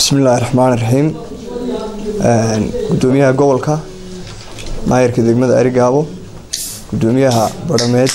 bismillaahi raxmaan raxiim gudoomiyaha gobolka maayarka degmada arigaabo. Gudoomiyaha badhameed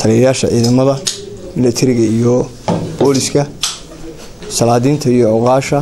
taliyayaasha ciidamada milatariga iyo booliska salaadiinta iyo oqaasha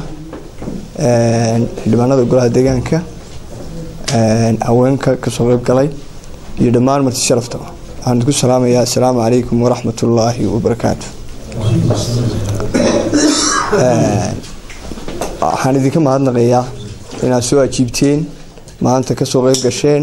xildhibaanada golaha deegaanka haweenka ka soo qeyb galay iyo dhammaan marti sharaftaba waxaan idinku salaamayaa assalaamu calaykum waraxmatullaahi wabarakaatu waxaan idinka mahadnaqayaa inaad soo ajiibteen maanta ka soo qeyb gasheen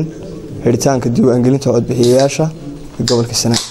xidhitaanka diiwaangelinta codbixiyayaasha ee gobolka sanaag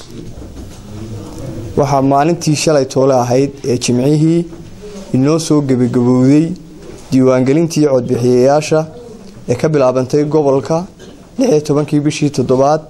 waxaa maalintii shalay toole ahayd ee jimcihii inoo soo gebagabowday diiwaangelintii codbixiyayaasha ee ka bilaabantay gobolka lixiyo tobankii bishii toddobaad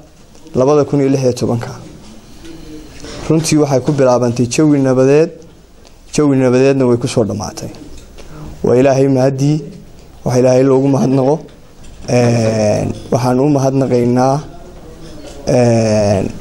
labada kun iyo lixiyo tobanka. Runtii waxay ku bilaabantay jawi nabadeed jawi nabadeedna way ku soo dhammaatay waa ilaahay mahadii waxa ilaahay loogu mahadnaqo. Waxaan u mahadnaqaynaa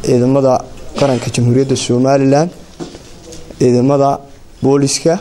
ciidamada qaranka jamhuuriyadda somalilan ciidamada booliska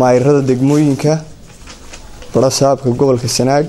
maayirada degmooyinka barasaabka gobolka sanaag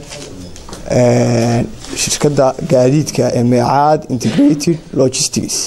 shirkada gaadiidka ee meecaad integrated logistics.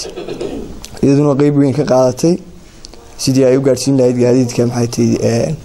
Iyaduna qeyb weyn ka qaadatay sidii ay u gaadhsiin lahayd gaadiidka maxay tahay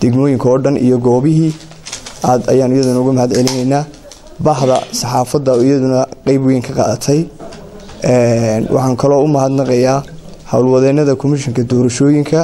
degmooyinka oo dhan iyo goobihii aad ayaan iyaduna uga mahad celinaynaa bahda saxaafadda iyaduna qeyb weyn ka qaadatay waxaan kaloo u mahadnaqayaa howlwadeenada komishanka doorashooyinka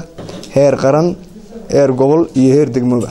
heer qaran heer gobol iyo heer degmoba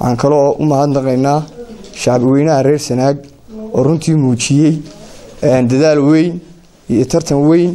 waxaan kaloo u mahadnaqaynaa shacbiweynaha reer sanaag oo runtii muujiyey dadaal weyn iyo tartan weyn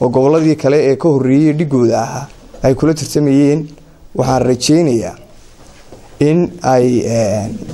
oo goboladii kale ee ka horeeyey dhigooda ahaa ay kula tartamayeen waxaan rajeynayaa in ay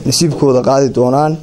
nasiibkooda qaadi doonaan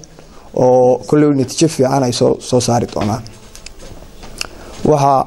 oo kolley natiijo fiican ay soo saari doonaan. Waxaa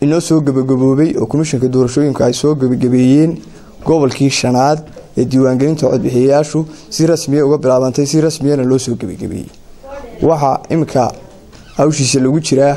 inoo soo gebagaboobay oo komishanka doorashooyinku ay soo gebagabeeyeen gobolkii shanaad ee diiwaangelinta codbixiyayaashu si rasmiya uga bilaabantay si rasmiyana loo soo gebagabeeyey waxaa iminka hawshiisa lagu jiraa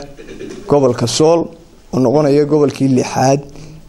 gobolka sool oo noqonaya gobolkii lixaad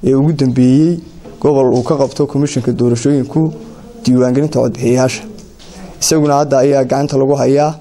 ee ugu dambeeyey gobol uu ka qabto komishanka doorashooyinku diiwaangelinta codbixiyayaasha isaguna hadda ayaa gacanta lagu hayaa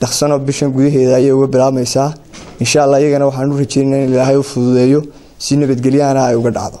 dhaqsano bishan gudaheeda ayay uga bilaabmaysaa. Insha alla iyagana waxaan u in ilaahay u fududeeyo si nabadgelyahana ay uga dhacdo.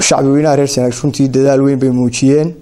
Shacbi reer sanaag runtii dadaal weyn bay muujiyeen.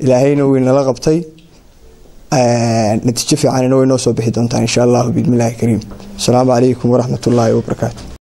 Ilaahayna way nala qabtay. Natiijo fiicanina way noo soo bixi doontaan insha allahu biidmillahi kariim asalaamu calaykum waraxmatullaahi wabarakaatu